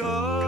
go.